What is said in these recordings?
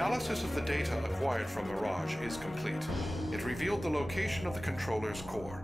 Analysis of the data acquired from Mirage is complete. It revealed the location of the controller's core.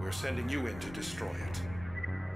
We're sending you in to destroy it.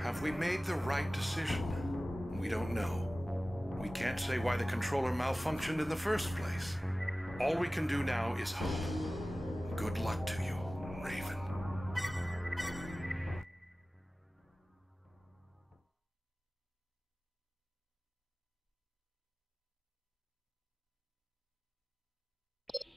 Have we made the right decision? We don't know. We can't say why the controller malfunctioned in the first place. All we can do now is hope. Good luck to you,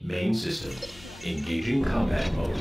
Main system. Engaging combat mode.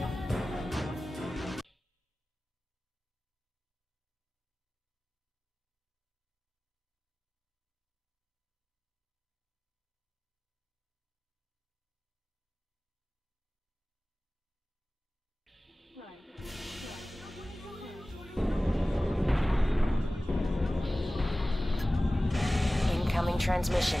Transmission.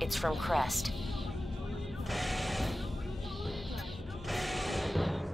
It's from Crest.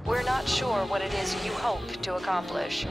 We're not sure what it is you hope to accomplish.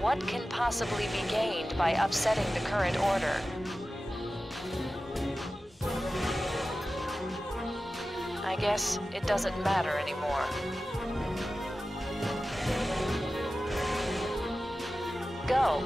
What can possibly be gained by upsetting the current order? I guess it doesn't matter anymore. Go.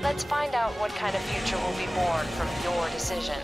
Let's find out what kind of future will be born from your decision.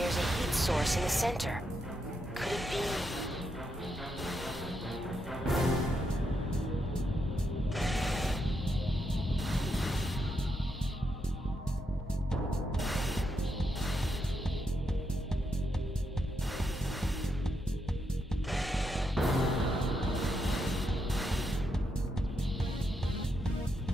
There's a heat source in the center. Could it be...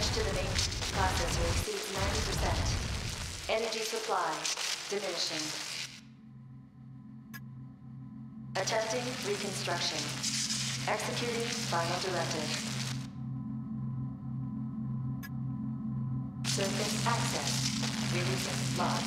Damage to the main processor exceeds 90%. Energy supply diminishing. Attempting reconstruction. Executing final directive. Surface access. Releasing lock.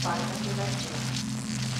Final directive.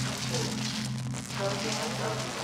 Complete. Program override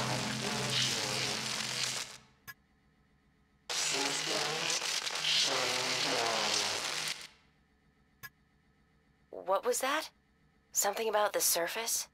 What was that? Something about the surface?